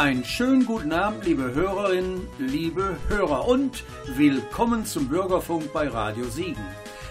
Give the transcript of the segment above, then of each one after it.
Einen schönen guten Abend, liebe Hörerinnen, liebe Hörer und willkommen zum Bürgerfunk bei Radio Siegen.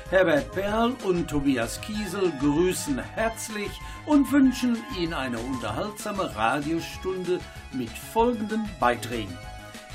Herbert Perl und Tobias Kiesel grüßen herzlich und wünschen Ihnen eine unterhaltsame Radiostunde mit folgenden Beiträgen.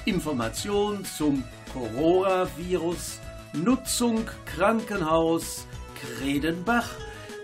Information zum Coronavirus, Nutzung Krankenhaus Kredenbach,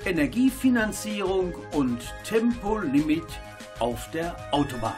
Energiefinanzierung und Tempolimit auf der Autobahn.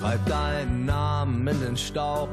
Schreib deinen Namen in den Staub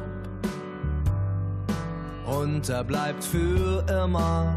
und er bleibt für immer.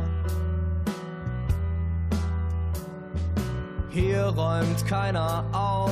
Hier räumt keiner auf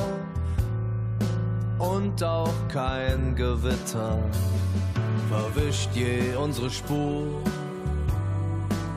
und auch kein Gewitter verwischt je unsere Spur.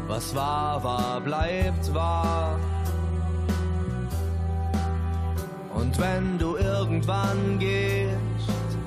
Was war, war, bleibt wahr. Und wenn du irgendwann gehst,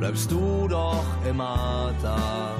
bleibst du doch immer da.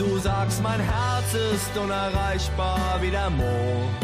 Du sagst, mein Herz ist unerreichbar wie der Mond,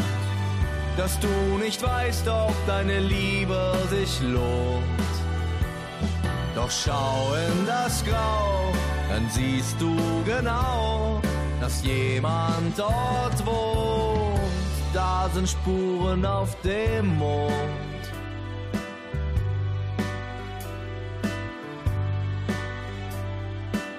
dass du nicht weißt, ob deine Liebe sich lohnt. Doch schau in das Grau, dann siehst du genau, dass jemand dort wohnt da sind Spuren auf dem Mond.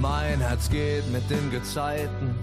Mein Herz geht mit den Gezeiten,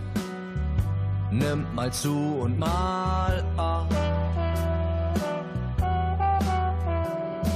nimmt mal zu und mal ab.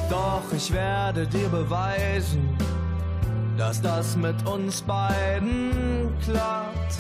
Doch ich werde dir beweisen, dass das mit uns beiden klappt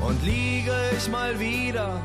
und liege ich mal wieder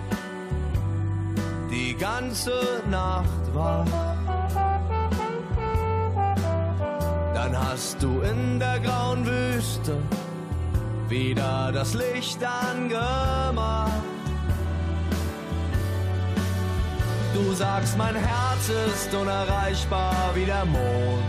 die ganze Nacht wach. Dann hast du in der grauen Wüste wieder das Licht angemacht. Du sagst, mein Herz ist unerreichbar wie der Mond,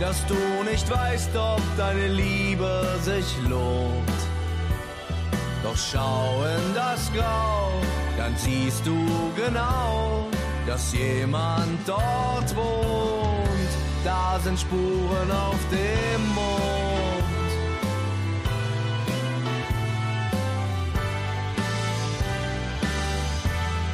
dass du nicht weißt, ob deine Liebe sich lohnt. Doch schau in das Grau, dann siehst du genau, dass jemand dort wohnt. Da sind Spuren auf dem Mond.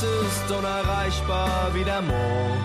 Herz ist unerreichbar wie der Mond.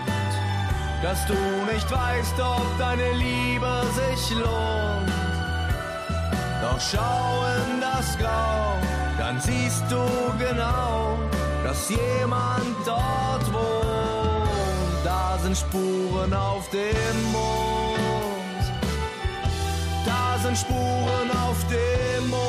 Dass du nicht weißt, ob deine Liebe sich lohnt. Doch schau in das Grau, dann siehst du genau, dass jemand dort wohnt. Da sind Spuren auf dem Mond. Da sind Spuren auf dem Mond.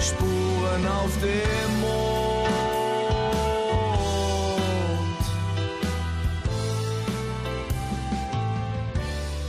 Spuren auf dem Mond.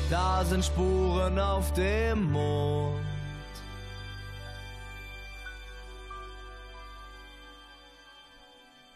Da sind Spuren auf dem Mond.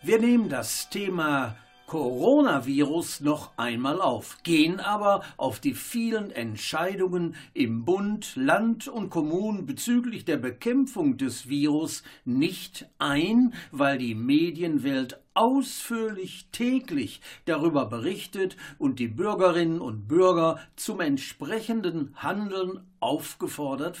Wir nehmen das Thema Coronavirus noch einmal auf, gehen aber auf die vielen Entscheidungen im Bund, Land und Kommunen bezüglich der Bekämpfung des Virus nicht ein, weil die Medienwelt ausführlich täglich darüber berichtet und die Bürgerinnen und Bürger zum entsprechenden Handeln aufgefordert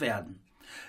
werden.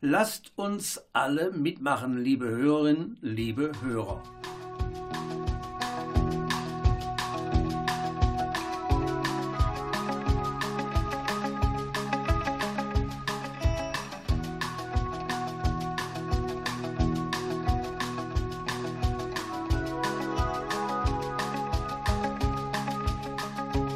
Lasst uns alle mitmachen, liebe Hörerinnen, liebe Hörer.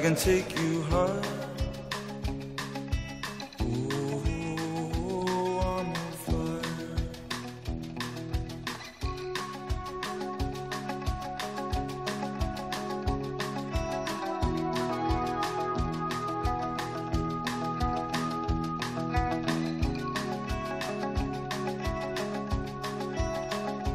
I can take you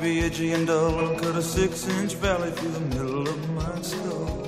baby, edgy and dull, and cut a six inch valley through the middle of my skull.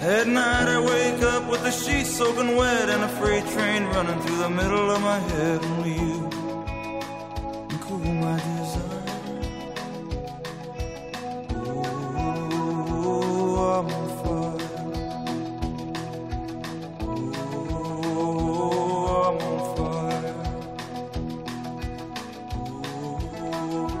At night I wake up with the sheets soaking wet and a freight train running through the middle of my head. Only you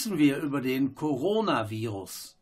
wissen wir über den Coronavirus?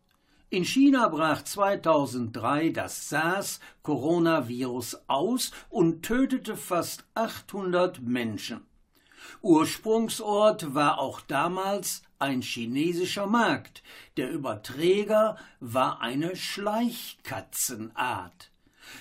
In China brach 2003 das SARS-Coronavirus aus und tötete fast 800 Menschen. Ursprungsort war auch damals ein chinesischer Markt. Der Überträger war eine Schleichkatzenart.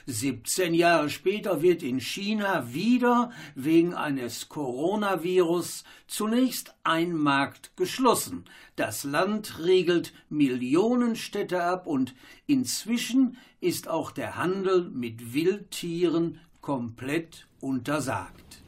17 Jahre später wird in China wieder wegen eines Coronavirus zunächst ein Markt geschlossen. Das Land riegelt Millionen Städte ab und inzwischen ist auch der Handel mit Wildtieren komplett untersagt.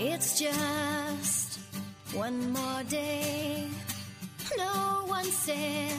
It's just one more day. No one said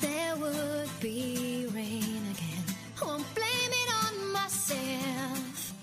there would be rain again. Won't blame it on myself.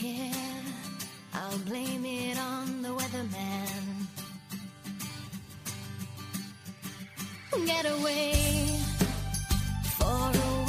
Yeah, I'll blame it on the weatherman. Get away for a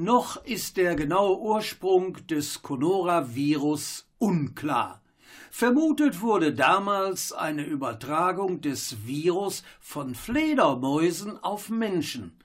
noch ist der genaue Ursprung des Coronavirus unklar. Vermutet wurde damals eine Übertragung des Virus von Fledermäusen auf Menschen.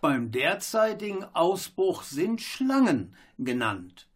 Beim derzeitigen Ausbruch sind Schlangen genannt.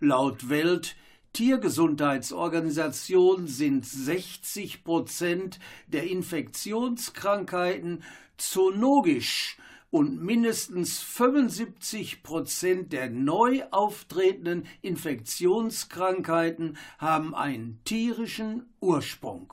Laut Welt Tiergesundheitsorganisation sind 60 Prozent der Infektionskrankheiten zoonogisch, und mindestens 75 Prozent der neu auftretenden Infektionskrankheiten haben einen tierischen Ursprung.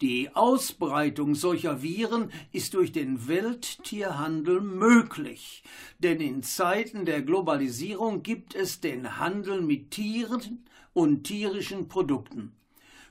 Die Ausbreitung solcher Viren ist durch den Welttierhandel möglich, denn in Zeiten der Globalisierung gibt es den Handel mit Tieren und tierischen Produkten.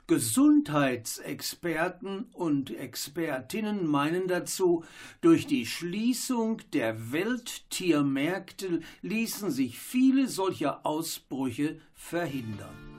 Gesundheitsexperten und Expertinnen meinen dazu, durch die Schließung der Welttiermärkte ließen sich viele solcher Ausbrüche verhindern.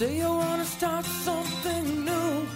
Say you wanna start something new,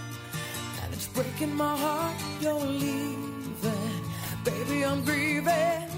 and it's breaking my heart you're leaving. Baby, I'm grieving,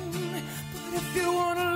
but if you wanna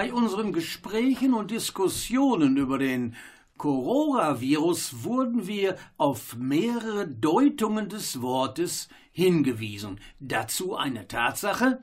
bei unseren Gesprächen und Diskussionen über den Coronavirus wurden wir auf mehrere Deutungen des Wortes hingewiesen. Dazu eine Tatsache.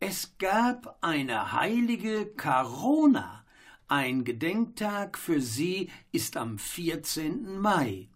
Es gab eine heilige Corona. Ein Gedenktag für sie ist am 14. Mai.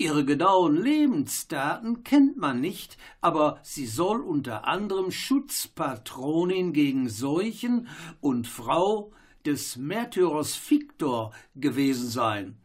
Ihre genauen Lebensdaten kennt man nicht, aber sie soll unter anderem Schutzpatronin gegen Seuchen und Frau des Märtyrers Victor gewesen sein,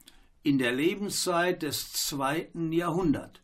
in der Lebenszeit des zweiten Jahrhunderts.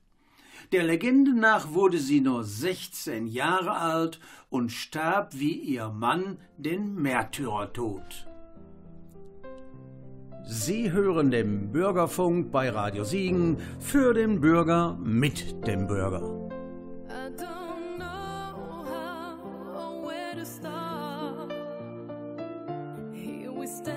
Der Legende nach wurde sie nur 16 Jahre alt und starb wie ihr Mann den Märtyrertod. Sie hören den Bürgerfunk bei Radio Siegen für den Bürger mit dem Bürger.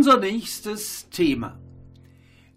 Unser nächstes Thema.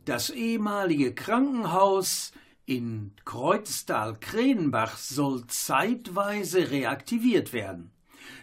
Das ehemalige Krankenhaus in Kreuztal-Krenenbach soll zeitweise reaktiviert werden.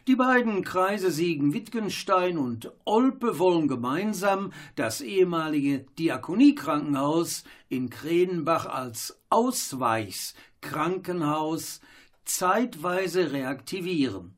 Die beiden Kreise Siegen-Wittgenstein und Olpe wollen gemeinsam das ehemalige Diakoniekrankenhaus in Krenenbach als Ausweichskrankenhaus zeitweise reaktivieren.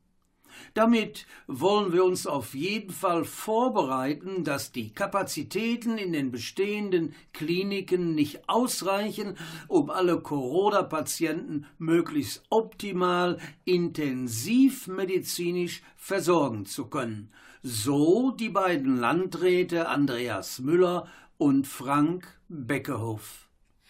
Damit wollen wir uns auf jeden Fall vorbereiten, dass die Kapazitäten in den bestehenden Kliniken nicht ausreichen, um alle Corona-Patienten möglichst optimal intensivmedizinisch versorgen zu können. So die beiden Landräte Andreas Müller und Frank Beckehoff.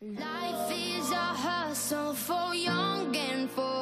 Life is a hustle for young and for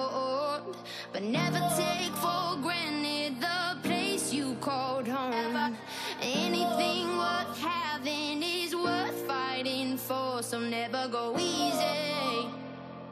But never take for granted the place you called home. Anything worth having is worth fighting for. So never go easy.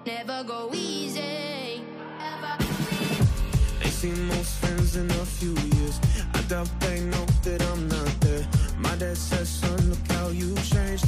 Never go easy. Ever. Ain't seen most friends in a few years. I doubt they know that I'm not there. My dad says, son, look how you changed.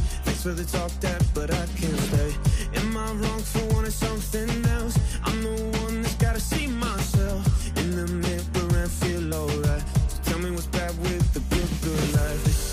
For the talk that, but I can't stay. Am I wrong for wanting something else? I'm the one that's gotta see myself in the mirror and feel alright. So tell me what's bad with the good, good life.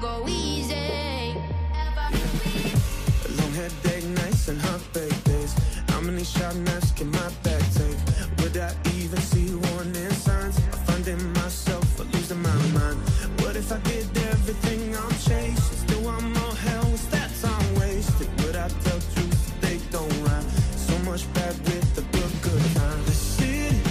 go eat.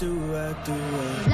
do I, do I?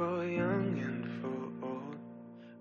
for young and for old.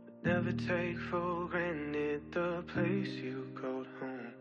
But never take for granted the place you called home.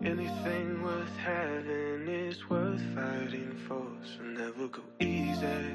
Anything worth having is worth fighting for. So never go easy.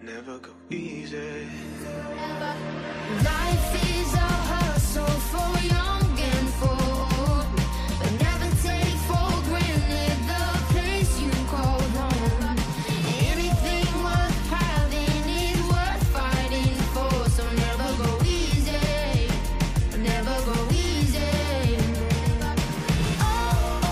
Never go easy. Life is a hustle for young.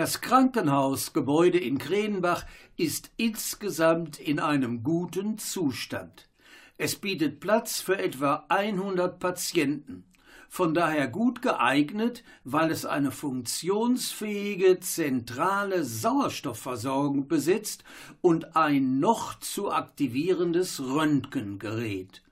Das Krankenhausgebäude in Kredenbach ist insgesamt in einem guten Zustand. Es bietet Platz für etwa 100 Patienten, von daher gut geeignet, weil es eine funktionsfähige zentrale Sauerstoffversorgung besitzt und ein noch zu aktivierendes Röntgengerät.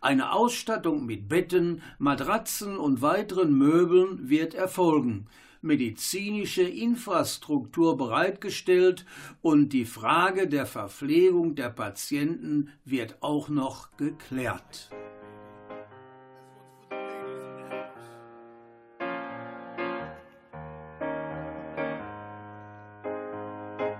Eine Ausstattung mit Betten, Matratzen und weiteren Möbeln wird erfolgen medizinische Infrastruktur bereitgestellt und die Frage der Verpflegung der Patienten wird auch noch geklärt.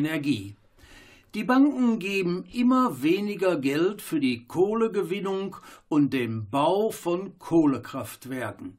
Energie. Die Banken geben immer weniger Geld für die Kohlegewinnung und den Bau von Kohlekraftwerken.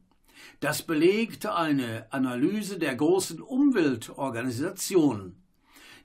Das belegt eine Analyse der großen Umweltorganisationen.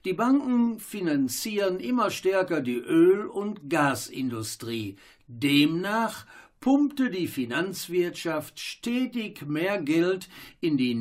Die Banken finanzieren immer stärker die Öl- und Gasindustrie. Demnach pumpte die Finanzwirtschaft stetig mehr Geld in die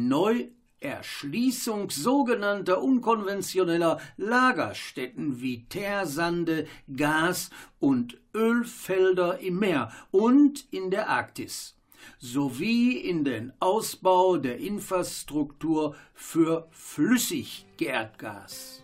Neuerschließung sogenannter unkonventioneller Lagerstätten wie Teersande, Gas- und Ölfelder im Meer und in der Arktis sowie in den Ausbau der Infrastruktur für Flüssigerdgas.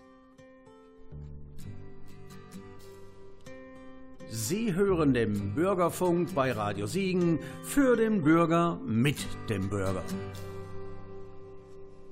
Sie hören den Bürgerfunk bei Radio Siegen für den Bürger mit dem Bürger.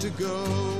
to go.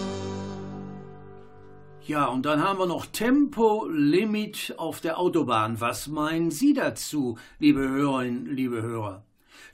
Ja, und dann haben wir noch Tempolimit auf der Autobahn. Was meinen Sie dazu, liebe Hörerinnen, liebe Hörer?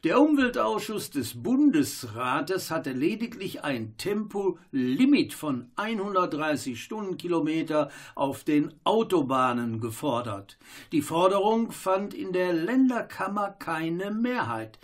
Der Umweltausschuss des Bundesrates hatte lediglich ein Tempolimit von 130 Stundenkilometer auf den Autobahnen gefordert. Die Forderung fand in der Länderkammer keine Mehrheit.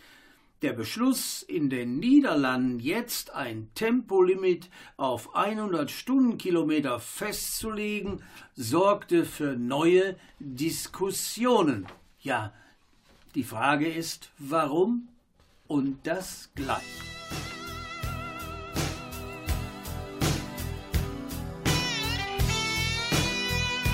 Der Beschluss, in den Niederlanden jetzt ein Tempolimit auf 100 Stundenkilometer festzulegen, sorgte für neue Diskussionen. Ja, die Frage ist, warum? Und das gleich.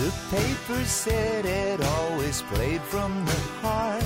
The paper said it always played from the heart.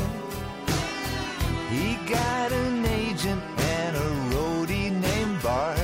He got an agent and a roadie named Bart.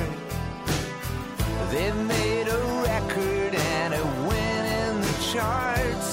They made a record and it went in the charts.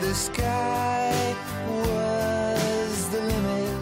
The sky was the limit.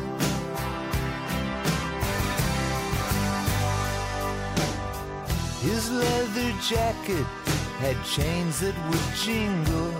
His leather jacket had chains that would jingle.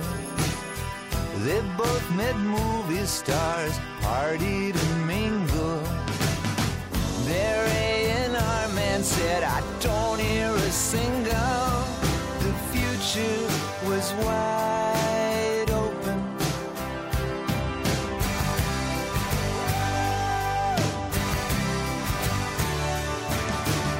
They both met movie stars, partied and mingled. Their A&R man said, I don't hear a single. The future was wide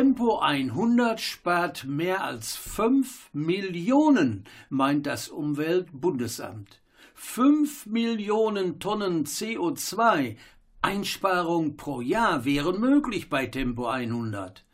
Tempo 100 spart mehr als 5 Millionen, meint das Umweltbundesamt. 5 Millionen Tonnen CO2 Einsparung pro Jahr wären möglich bei Tempo 100.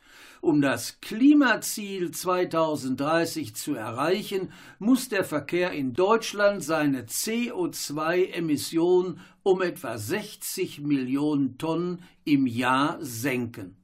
Um das Klimaziel 2030 zu erreichen, muss der Verkehr in Deutschland seine CO2-Emissionen um etwa 60 Millionen Tonnen im Jahr senken.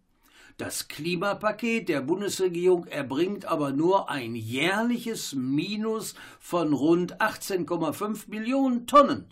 Das Klimapaket der Bundesregierung erbringt aber nur ein jährliches Minus von rund 18,5 Millionen Tonnen,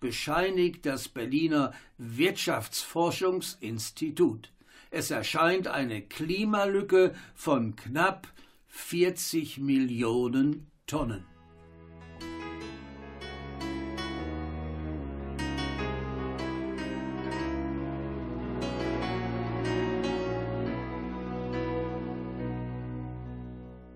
bescheinigt das Berliner Wirtschaftsforschungsinstitut. Es erscheint eine Klimalücke von knapp 40 Millionen Tonnen.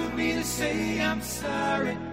For me to say I'm sorry.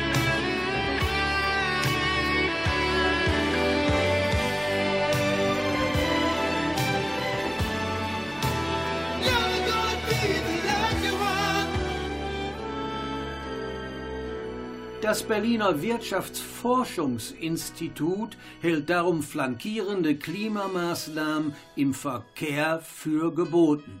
Das Berliner Wirtschaftsforschungsinstitut hält darum flankierende Klimamaßnahmen im Verkehr für geboten.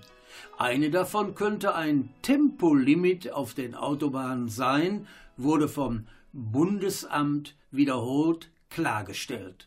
Eine davon könnte ein Tempolimit auf den Autobahnen sein, wurde vom Bundesamt wiederholt klargestellt.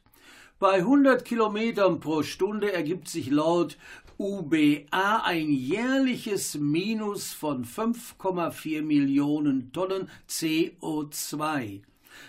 Bei 100 Kilometern pro Stunde ergibt sich laut UBA ein jährliches Minus von 5,4 Millionen Tonnen CO2.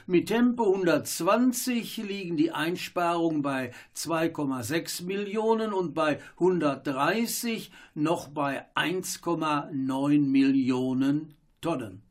Mit Tempo 120 liegen die Einsparungen bei 2,6 Millionen und bei 130 noch bei 1,9 Millionen Tonnen.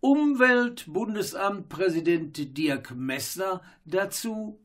Umweltbundesamt Präsident Dirk Messner dazu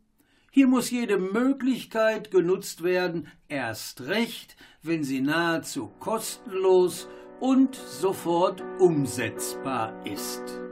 hier muss jede Möglichkeit genutzt werden, erst recht, wenn sie nahezu kostenlos und sofort umsetzbar ist.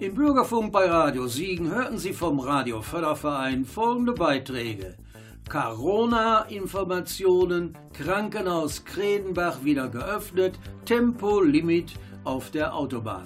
Im Bürgerfunk bei Radio Siegen hörten Sie vom Radio Förderverein folgende Beiträge. Corona-Informationen, Krankenhaus Kredenbach wieder geöffnet, Tempolimit auf der Autobahn.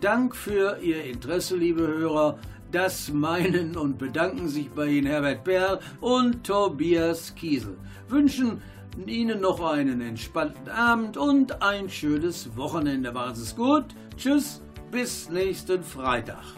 Dank für Ihr Interesse, liebe Hörer. Das meinen und bedanken sich bei Ihnen Herbert Perl und Tobias Kiesel. Wünschen Ihnen noch einen entspannten Abend und ein schönes Wochenende. Sie es gut. Tschüss, bis nächsten Freitag.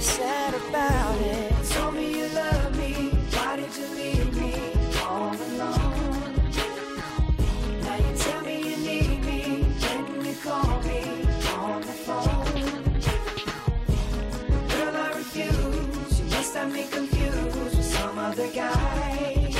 Sad about it? Told me you love me. Why did you leave me all alone? Now you tell me you need me when you call me on the phone. Girl, I refuse. You must have me confused with some other guy.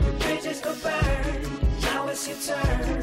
Your bridges go burn. Now it's your turn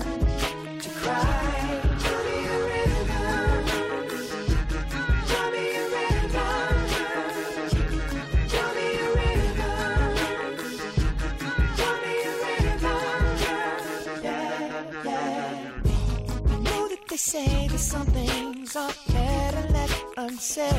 But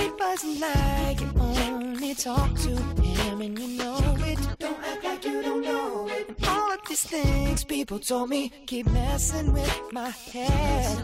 it wasn't like you only talk to him and you know it. Don't act like you don't know it. And all of these things people told me keep messing with my head.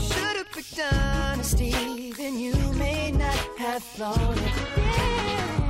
Should've picked honesty, then you may not have thought it. Yeah.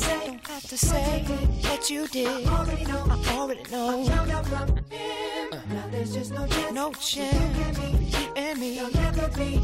Don't have to say, don't have to say what you did. I already know. I already know. I found out from him. Uh. Now there's just no chance. No chance. You and me. There'll never be.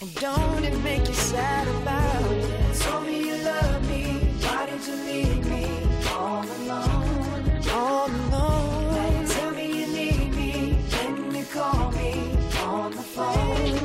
And don't it make you sad about it? Told me you love me. Why did you leave me all alone? All alone. Now you tell me you need me. Then you call me on the phone.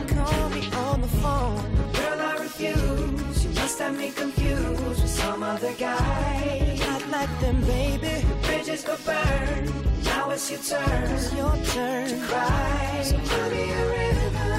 Must have me confused with some other guy. Not like them, baby. The bridges go burn. Now it's your turn. It's your turn to cry. So tell me a river.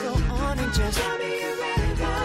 Go on and just tell me a river.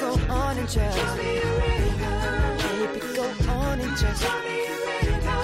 Go on and just tell me a river. Baby, go on and just tell me a river.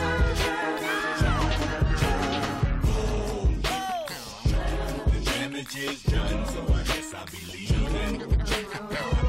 damage is done, so I guess I'll be leaving.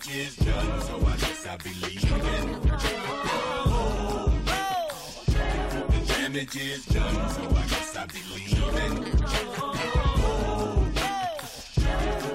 Damage is done, so I guess I'll be leaving. The damage is done, so I guess I'll be leaving.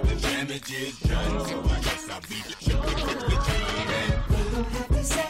The damage is done, so I guess I'll be leaving.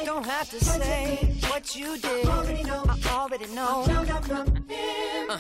Don't have to say what you did. I already know. I. Uh,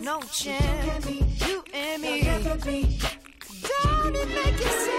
no chance. You and me. Don't it make